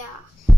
Yeah.